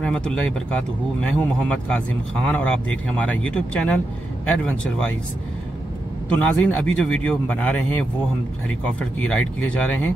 रहमतुल्लाहि वबरकातुहू। मैं हूँ मोहम्मद काजिम खान और आप देख रहे हैं हमारा यूट्यूब चैनल एडवेंचर वाइज तो नाजीन अभी जो वीडियो हम बना रहे हैं, वो हम हेलीकॉप्टर की राइड के लिए जा रहे हैं।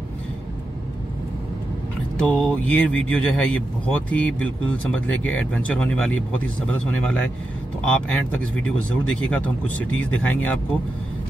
तो ये वीडियो जो है, ये बहुत ही बिल्कुल समझ ले कि एडवेंचर होने वाली है, बहुत ही ज़बरदस्त होने वाला है। तो आप एंड तक इस वीडियो को ज़रूर देखिएगा तो हम कुछ सिटीज़ दिखाएँगे आपको,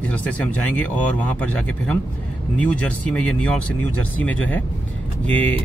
जिस रास्ते से हम जाएँगे, और वहाँ पर जाके फिर हम न्यू जर्सी में, ये न्यूयॉर्क से न्यू जर्सी में जो है, ये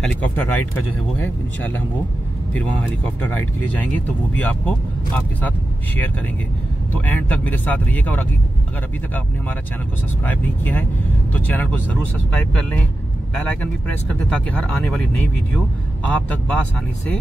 हेलीकॉप्टर राइड का जो है वो है इन हम वो फिर वहाँ हेलीकॉप्टर राइड के लिए जाएँगे तो वो भी आपको आपके साथ शेयर करेंगे। तो एंड तक मेरे साथ रहिएगा और अभी, अगर अभी तक आपने हमारा चैनल को सब्सक्राइब नहीं किया है तो चैनल को ज़रूर सब्सक्राइब कर लें। बेल आइकन भी प्रेस कर दें ताकि हर आने वाली नई वीडियो आप तक बसानी से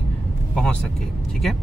पहुँच सके, ठीक है?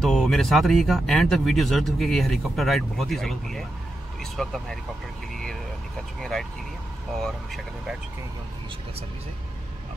तो मेरे साथ रहिएगा। एंड तक वीडियो ज़रूर देखिए ये हेलीकॉप्टर राइड बहुत ही ज़रूरत है। तो इस वक्त हम हेलीकॉप्टर के लिए निकल चुके हैं राइड के लिए, और हम शटल में बैठ चुके हैं उनकी शटल सर्विस है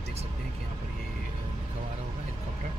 देख सकते हैं कि यहाँ पर ये लिखा रहा होगा हेलीकॉप्टर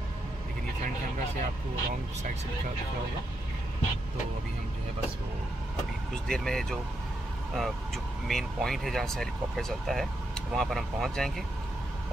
लेकिन ये फ्रंट कैमरा से आपको रॉन्ग साइड से दिख रहा होगा। तो अभी हम जो है बस वो, अभी कुछ देर में जो जो मेन पॉइंट है जहाँ से हेलीकॉप्टर चलता है, वहाँ पर हम पहुँच जाएँगे।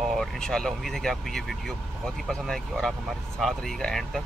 और इन उम्मीद है कि आपको ये वीडियो बहुत ही पसंद आएगी और आप हमारे साथ रहिएगा एंड तक,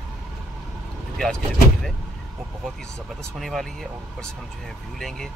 क्योंकि आज की जो वीडियो है, वो बहुत ही ज़बरदस्त होने वाली है और ऊपर से हम जो है व्यू लेंगे।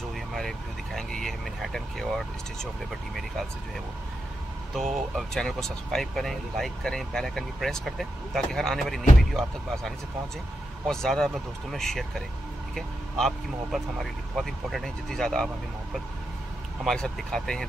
जो ये हमारे व्यू दिखाएँगे, ये मिनहटन के और स्टेचू ऑफ़ लिबर्टी मेरे ख्याल से जो है वो तो चैनल को सब्सक्राइब करें लाइक करें बेल आइकन भी प्रेस कर दें, ताकि हर आने वाली नई वीडियो आप तक आसानी से पहुँचे और ज़्यादा अपने दोस्तों में शेयर करें, ठीक है? आपकी मोहब्बत हमारे लिए बहुत इंपॉर्टेंट है। जितनी ज़्यादा आप हमें मोहब्बत हमारे साथ दिखाते हैं,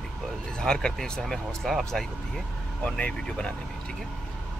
इजहार करते हैं, उससे हमें हौसला अफजाई होती है और नई वीडियो बनाने में, ठीक है?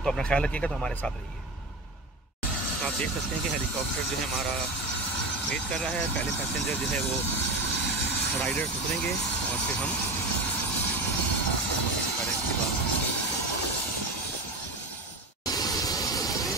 तो अपना ख्याल रखिएगा तो हमारे साथ रहिए। तो आप देख सकते हैं कि हेलीकॉप्टर जो है हमारा वेट कर रहा है। पहले पैसेंजर जो है वो राइडर उतरेंगे और फिर हम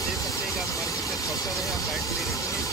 देख सकते हैं कि आप हमारे हेलीकॉप्टर है आप राइड के लिए रेडी हैं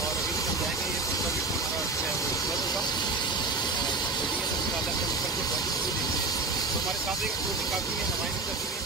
और अभी हम जाएँगे ये पंद्रह मिनट हमारा जो है वो उपलब्ध होगा तो हमारे साथ एक काफ़ी है हमारी भी है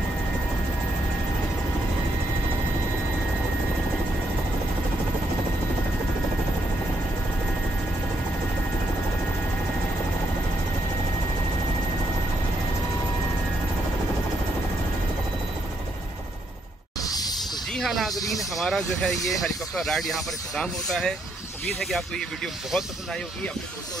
हाँ नाजरीन, हमारा जो है ये हेलीकॉप्टर राइड यहाँ पर इंतज़ाम होता है। उम्मीद है कि आपको ये वीडियो बहुत पसंद आई होगी। अपने दोस्तों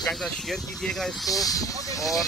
फ्रेंड साथ शेयर कीजिएगा इसको और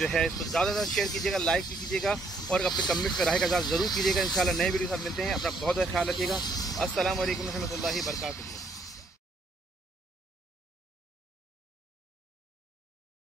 जो है इसको ज़्यादा ज़्यादा शेयर कीजिएगा लाइक भी कीजिएगा और अपने कमेंट पर राय का ज़रूर कीजिएगा। इन नए वीडियो साथ मिलते हैं। अपना बहुत ख्याल रखिएगा। असल वरहमल वर्का